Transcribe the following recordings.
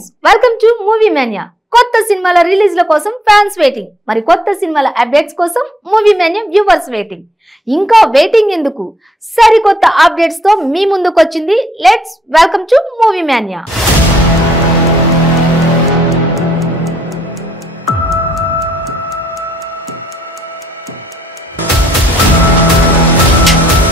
Friends welcome to movie mania కొత్త సినిమాల రిలీజ్ల కోసం ఫ్యాన్స్ వెయిటింగ్ మరి కొత్త సినిమాల అప్డేట్స్ కోసం మూవీ మేనియా వ్యూవర్స్ వెయిటింగ్ ఇంకా వెయిటింగ్ ఎందుకు? సరికొత్త అప్డేట్స్తో మీ ముందుకు వచ్చింది let's welcome to movie mania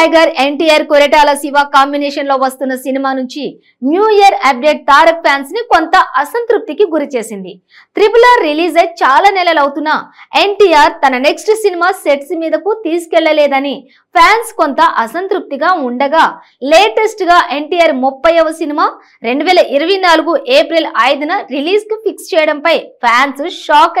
tiger NTR Koratala Siva కాంబినేషన్లో వస్తున్న సినిమా నుంచి న్యూ ఇయర్ అప్డేట్ తారక్ ఫ్యాన్స్ని కొంత అసంతృప్తికి గురి చేసింది. త్రిపుల్ ఆర్ రిలీజ్ అయి చాలా నెలలు అవుతున్నా ఎన్టీఆర్ తన నెక్స్ట్ సినిమా సెట్స్ మీదకు తీసుకెళ్ళలేదని ఫ్యాన్స్ కొంత అసంతృప్తిగా ఉండగా లేటెస్ట్గా ఎన్టీఆర్ ముప్పైవ సినిమా రెండు వేల ఇరవై నాలుగు ఏప్రిల్ ఐదున రిలీజ్కు ఫిక్స్ చేయడంపై ఫ్యాన్స్ షాక్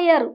అయ్యారు.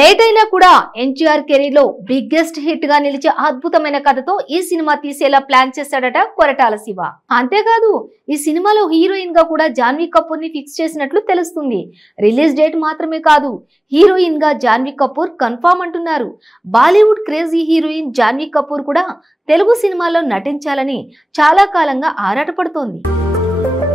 లేట్ అయినా కూడా ఎన్టీఆర్ కెరీర్లో బిగ్గెస్ట్ హిట్గా నిలిచే అద్భుతమైన కథతో ఈ సినిమా తీసేలా ప్లాన్ చేశాడట కొరటాల శివ. అంతేకాదు ఈ సినిమాలో హీరోయిన్గా కూడా జాన్వీ కపూర్ని ఫిక్స్ చేసినట్లు తెలుస్తుంది. రిలీజ్ డేట్ మాత్రమే కాదు హీరోయిన్గా జాన్వీ కపూర్ కన్ఫామ్ అంటున్నారు. Bollywood crazy heroine Janhvi Kapoor కూడా తెలుగు సినిమాలో నటించాలని చాలా కాలంగా ఆరాటపడుతోంది.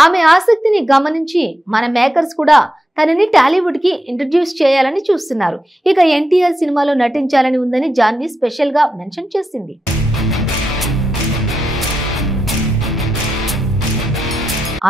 ఆమె ఆసక్తిని గమనించి మన మేకర్స్ కూడా తనని టాలీవుడ్కి ఇంట్రడ్యూస్ చేయాలని చూస్తున్నారు. ఇక ఎన్టీఆర్ సినిమాలో నటించాలని ఉందని జాన్వీ స్పెషల్గా మెన్షన్ చేసింది.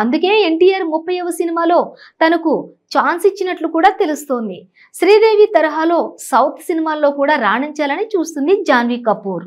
అందుకే ఎన్టీఆర్ ముప్పైవ సినిమాలో తనకు ఛాన్స్ ఇచ్చినట్లు కూడా తెలుస్తోంది. శ్రీదేవి తరహాలో సౌత్ సినిమాల్లో కూడా రాణించాలని చూస్తుంది జాన్వీ కపూర్.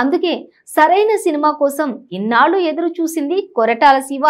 అందుకే సరైన సినిమా కోసం ఇన్నాళ్ళు ఎదురు చూసింది కొరటాల శివ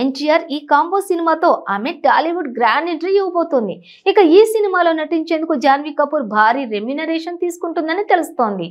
ఎన్టీఆర్ ఈ కాంబో సినిమాతో ఆమె టాలీవుడ్ గ్రాండ్ ఎంట్రీ ఇవ్వబోతోంది. ఇక ఈ సినిమాలో నటించేందుకు జాన్వీ కపూర్ భారీ రెమ్యునరేషన్ తీసుకుంటుందని తెలుస్తోంది.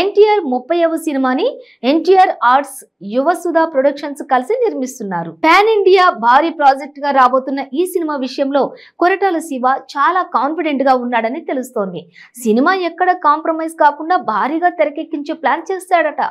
ఎన్టీఆర్ ముప్పైవ సినిమాని ఎన్టీఆర్ ఆర్ట్స్ యువసుధా ప్రొడక్షన్స్ కలిసి నిర్మిస్తున్నారు. పాన్ ఇండియా భారీ ప్రాజెక్ట్గా రాబోతున్న ఈ సినిమా విషయంలో కొరటాల శివ చాలా కాన్ఫిడెంట్గా ఉన్నాడని తెలుస్తోంది. సినిమా ఎక్కడ కాంప్రమైజ్ కాకుండా భారీగా తెరకెక్కించే ప్లాన్ చేస్తాడట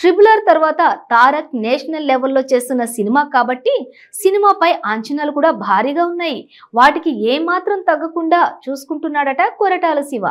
ట్రిపుల్ ఆర్ తర్వాత తారక్ నేషనల్ లెవెల్లో చేస్తున్న సినిమా కాబట్టి సినిమాపై అంచనాలు కూడా భారీగా ఉన్నాయి. వాటికి ఏమాత్రం తగ్గకుండా చూసుకుంటున్నాడట కొరటాల శివ.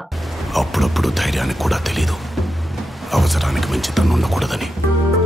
అప్పుడప్పుడు ధైర్యానికి కూడా తెలీదు. అవసరానికి మించి తను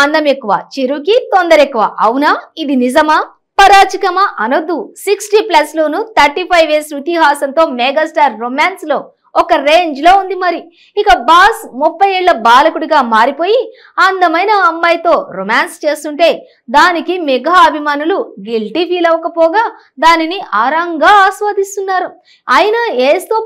అందం ఎక్కువ చిరుకి తొందర ఎక్కువ. అవునా? ఇది నిజమా? పరాచికమా? అనొద్దు. సిక్స్టీ ప్లస్ లోను థర్టీ ఫైవ్ ఇయర్స్ శృతి హాసన్తో మెగాస్టార్ రొమాన్స్లో ఒక రేంజ్లో ఉంది మరి. ఇక బాస్ ముప్పై ఏళ్ళ బాలకుడిగా మారిపోయి అందమైన అమ్మాయితో రొమాన్స్ చేస్తుంటే దానికి మెగా అభిమానులు గిల్టీ ఫీల్ అవ్వకపోగా దానిని ఆరాంగా ఆస్వాదిస్తున్నారు. అయినా ఏస్తో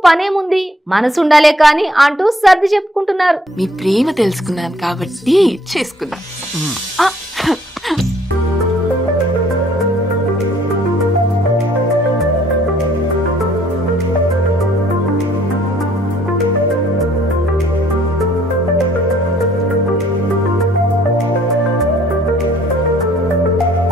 పనేముంది? మనసుండాలే కానీ అంటూ సర్ది చెప్పుకుంటున్నారు. మీ ప్రేమ తెలుసుకున్నాను కాబట్టి చేసుకున్నా.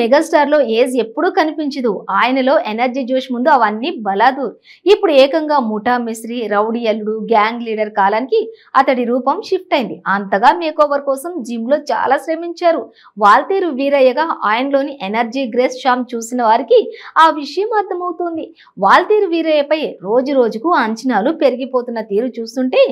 మెగాస్టార్లో మెగాస్టార్లో ఏజ్ ఎప్పుడూ కనిపించదు. ఆయనలో ఎనర్జీ జోష్ ముందు అవన్నీ బలాదూర్. ఇప్పుడు ఏకంగా Mutha Mestri rowdy Alludu gang leader కాలానికి అతడి రూపం షిఫ్ట్ అయింది. అంతగా మేకోవర్ కోసం జిమ్లో చాలా శ్రమించారు. వాల్తేరు వీరయ్యగా ఆయనలోని ఎనర్జీ గ్రేస్ షామ్ చూసిన వారికి ఆ విషయం అర్థమవుతోంది. వాల్తేరు వీరయ్యపై రోజు రోజుకు అంచనాలు పెరిగిపోతున్న తీరు చూస్తుంటే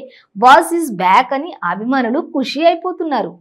బాస్ ఇస్ బ్యాక్ అని అభిమానులు ఖుషి అయిపోతున్నారు.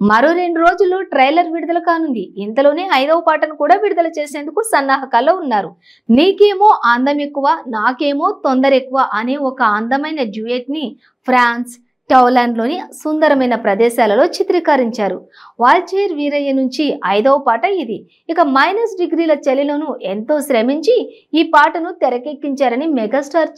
మరో రెండు రోజుల్లో ట్రైలర్ విడుదల కానుంది. ఇంతలోనే ఐదవ పాటను కూడా విడుదల చేసేందుకు సన్నాహకాల్లో ఉన్నారు. నీకేమో అందం ఎక్కువ నాకేమో తొందర ఎక్కువ అనే ఒక అందమైన డ్యూయట్ని ఫ్రాన్స్ టౌలాండ్లోని సుందరమైన ప్రదేశాలలో చిత్రీకరించారు. వాల్చేర్ వీరయ్య నుంచి ఐదవ పాట ఇది. ఇక మైనస్ డిగ్రీల చలిలోనూ ఎంతో శ్రమించి ఈ పాటను తెరకెక్కించారని మెగాస్టార్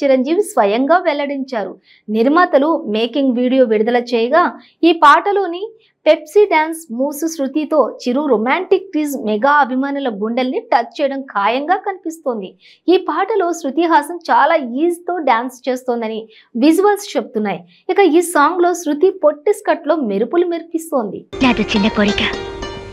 చిరంజీవి స్వయంగా వెల్లడించారు. నిర్మాతలు మేకింగ్ వీడియో విడుదల చేయగా ఈ పాటలోని పెప్సీ డాన్స్ మూసు శృతితో చిరు రొమాంటిక్ టీజ్ మెగా అభిమానుల గుండెల్ని టచ్ చేయడం ఖాయంగా కనిపిస్తోంది. ఈ పాటలో శృతి హాసన్ చాలా ఈజీతో డాన్స్ చేస్తోందని విజువల్స్ చెప్తున్నాయి. ఇక ఈ సాంగ్లో శృతి పొట్టి స్కట్లో మెరుపులు మెరిపిస్తోంది. నాది చిన్న కోరిక.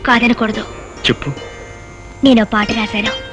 కాదనకూడదు. చెప్పు. నేను పాట రాశాను.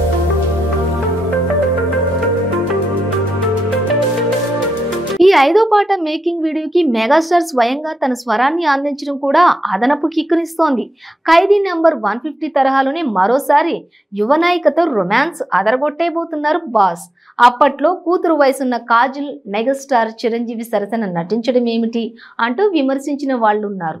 ఈ మెగాస్టార్ స్వయంగా తన స్వరాన్ని అందించడం కూడా అదనపు కిక్కునిస్తోంది. ఖైదీ నెంబర్ వన్ ఫిఫ్టీ తరహాలోనే మరోసారి యువ నాయికతో రొమాన్స్ అదరగొట్టేబోతున్నారు బాస్. అప్పట్లో కూతురు వయసున్న కాజల్ మెగాస్టార్ చిరంజీవి సరసన నటించడం ఏమిటి అంటూ విమర్శించిన వాళ్ళు ఉన్నారు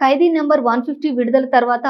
ఖైదీ నెంబర్ వన్ ఫిఫ్టీ విడుదల తర్వాత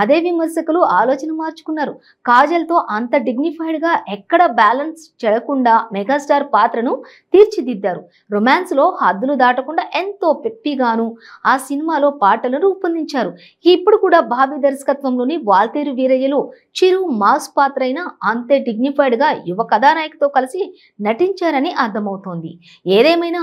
అదే విమర్శకులు ఆలోచన మార్చుకున్నారు. కాజల్తో అంత డిగ్నిఫైడ్గా ఎక్కడ బ్యాలెన్స్ చెడకుండా మెగాస్టార్ పాత్రను తీర్చిదిద్దారు. రొమాన్స్లో హద్దులు దాటకుండా ఎంతో పెప్పిగాను ఆ సినిమాలో పాటలను రూపొందించారు. ఇప్పుడు కూడా బాబీ దర్శకత్వంలోని వాల్తేరు వీరయ్యలో చిరు మాస్ పాత్ర అయినా అంతే డిగ్నిఫైడ్గా యువ కథానాయకుతో కలిసి నటించారని అర్థమవుతోంది. ఏదేమైనా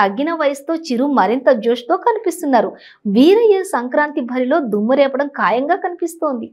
తగ్గిన వయసుతో చిరు మరింత జోష్తో కనిపిస్తున్నారు. వీరయ్య సంక్రాంతి భరిలో దుమ్ము రేపడం ఖాయంగా కనిపిస్తోంది.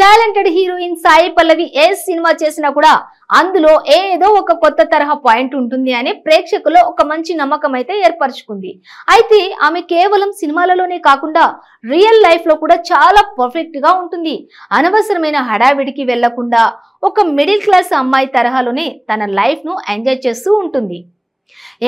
టాలెంటెడ్ హీరోయిన్ సాయి పల్లవి ఏ సినిమా చేసినా కూడా అందులో ఏదో ఒక కొత్త తరహా పాయింట్ ఉంటుంది అని ప్రేక్షకుల్లో ఒక మంచి నమ్మకం అయితే ఏర్పరచుకుంది. అయితే ఆమె కేవలం సినిమాలలోనే కాకుండా రియల్ లైఫ్లో కూడా చాలా పర్ఫెక్ట్గా ఉంటుంది. అనవసరమైన హడావిడికి వెళ్ళకుండా ఒక మిడిల్ క్లాస్ అమ్మాయి తరహాలోనే తన లైఫ్ను ఎంజాయ్ చేస్తూ ఉంటుంది.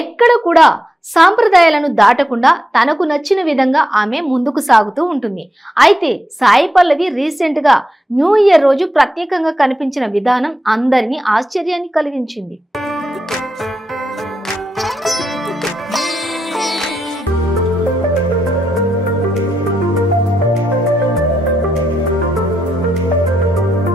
ఎక్కడ కూడా సాంప్రదాయాలను దాటకుండా తనకు నచ్చిన విధంగా ఆమె ముందుకు సాగుతూ ఉంటుంది. అయితే సాయి పల్లవి రీసెంట్గా న్యూ ఇయర్ రోజు ప్రత్యేకంగా కనిపించిన విధానం అందరినీ ఆశ్చర్యాన్ని కలిగించింది.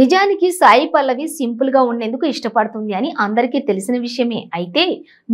నిజానికి సాయి పల్లవి సింపుల్గా ఉండేందుకు ఇష్టపడుతుంది అని అందరికీ తెలిసిన విషయమే. అయితే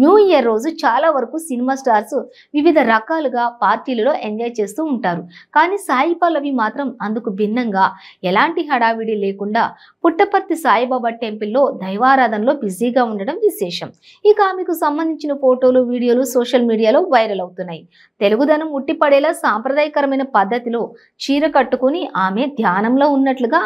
న్యూ ఇయర్ రోజు చాలా వరకు సినిమా స్టార్స్ వివిధ రకాలుగా పార్టీలలో ఎంజాయ్ చేస్తూ ఉంటారు. కానీ సాయి పల్లవి మాత్రం అందుకు భిన్నంగా ఎలాంటి హడావిడి లేకుండా పుట్టపర్తి సాయిబాబా టెంపుల్లో దైవారాధనలో బిజీగా ఉండడం విశేషం. ఇక ఆమెకు సంబంధించిన ఫోటోలు వీడియోలు సోషల్ మీడియాలో వైరల్ అవుతున్నాయి. తెలుగుదనం ఉట్టిపడేలా సాంప్రదాయకరమైన పద్ధతిలో చీర కట్టుకుని ఆమె ధ్యానంలో ఉన్నట్లుగా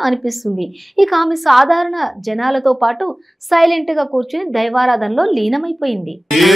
అనిపిస్తుంది. ఇక ఆమె సాధారణ జనాలతో పాటు సైలెంట్గా కూర్చుని దైవారాధనలో లీనమైపోయింది. ఏ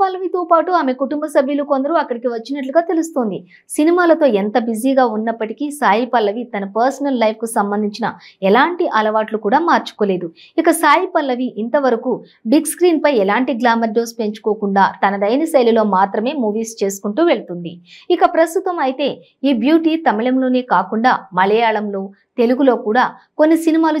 పాటు ఆమె కుటుంబ సభ్యులు కొందరు అక్కడికి వచ్చినట్లుగా తెలుస్తోంది. సినిమాలతో ఎంత బిజీగా ఉన్నప్పటికీ సాయి పల్లవి తన పర్సనల్ లైఫ్కు సంబంధించిన ఎలాంటి అలవాట్లు కూడా మార్చుకోలేదు. ఇక సాయి పల్లవి ఇంతవరకు బిగ్ స్క్రీన్ పై ఎలాంటి గ్లామర్ డోస్ పెంచుకోకుండా తనదైన శైలిలో మాత్రమే మూవీస్ చేసుకుంటూ వెళ్తుంది. ఇక ప్రస్తుతం అయితే ఈ బ్యూటీ తమిళంలోనే కాకుండా మలయాళంలో తెలుగులో కూడా కొన్ని సినిమాలు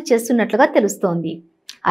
చేస్తున్నట్లుగా తెలుస్తోంది.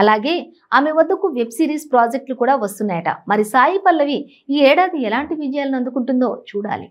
అలాగే ఆమె వద్దకు వెబ్ సిరీస్ ప్రాజెక్టులు కూడా వస్తున్నాయట. మరి సాయి పల్లవి ఈ ఏడాది ఎలాంటి విజయాలను అందుకుంటుందో చూడాలి.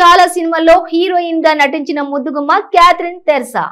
చాలా సినిమాల్లో హీరోయిన్గా నటించిన ముద్దుగుమ్మ క్యాథరిన్ తెర్సా.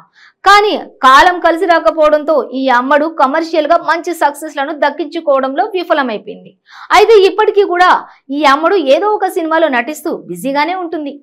కానీ కాలం కలిసి రాకపోవడంతో ఈ అమ్మడు కమర్షియల్గా మంచి సక్సెస్లను దక్కించుకోవడంలో విఫలమైపోయింది. అయితే ఇప్పటికీ కూడా ఈ అమ్మడు ఏదో ఒక సినిమాలో నటిస్తూ బిజీగానే ఉంటుంది.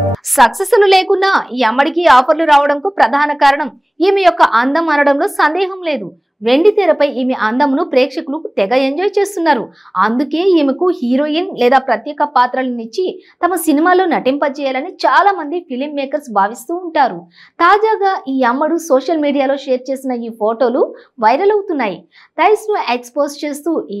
సక్సెస్లు లేకున్నా ఈ అమ్మడికి ఆఫర్లు రావడంకు ప్రధాన కారణం ఈమె యొక్క అందం అనడంలో సందేహం లేదు. వెండి తెరపై ఈమె అందమును ప్రేక్షకులు తెగ ఎంజాయ్ చేస్తున్నారు. అందుకే ఈమెకు హీరోయిన్ లేదా ప్రత్యేక పాత్రలనిచ్చి తమ సినిమాలో నటింపజేయాలని చాలా మంది ఫిలిం మేకర్స్ భావిస్తూ ఉంటారు. తాజాగా ఈ అమ్మడు సోషల్ మీడియాలో షేర్ చేసిన ఈ ఫోటోలు వైరల్ అవుతున్నాయి. థైస్ను ఎక్స్పోజ్ చేస్తూ ఈ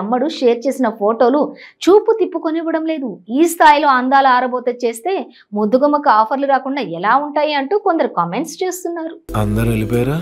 అమ్మడు షేర్ చేసిన ఫోటోలు చూపు తిప్పుకొనివ్వడం లేదు. ఈ స్థాయిలో అందాలు ఆరబోత చేస్తే ముద్దుగుమ్మకు ఆఫర్లు రాకుండా ఎలా ఉంటాయి అంటూ కొందరు కామెంట్స్ చేస్తున్నారు. అందరూ వెళ్ళిపోయారా?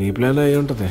నీ ప్లాన్ అయి ఉంటది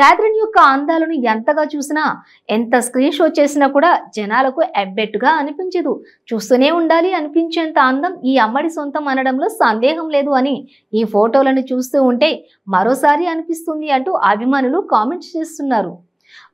క్యాథరిన్ యొక్క అందాలను ఎంతగా చూసినా ఎంత స్క్రీన్ షో చేసినా కూడా జనాలకు ఎబ్బెట్టుగా అనిపించదు. చూస్తూనే ఉండాలి అనిపించేంత అందం ఈ అమ్మడి సొంతం అనడంలో సందేహం లేదు అని ఈ ఫోటోలను చూస్తూ ఉంటే మరోసారి అనిపిస్తుంది అంటూ అభిమానులు కామెంట్స్ చేస్తున్నారు.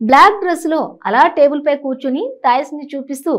బ్లాక్ డ్రెస్లో అలా టేబుల్ పై కూర్చుని థాయిస్ని చూపిస్తూ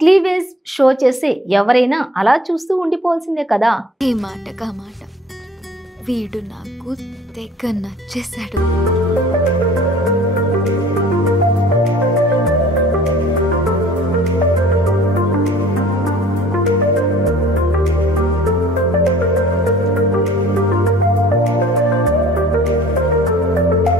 క్లీవేజ్ షో చేసే ఎవరైనా అలా చూస్తూ ఉండిపోవాల్సిందే కదా? ఈ మాటగా మాట. వీడు నాకు తెగ నచ్చేశాడు.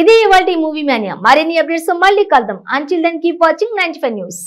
ఇది ఇవాళ మూవీ మ్యానియా మరిన్ని అప్డేట్స్ మళ్ళీ కలుద్దాం. Until then keep watching ninety five news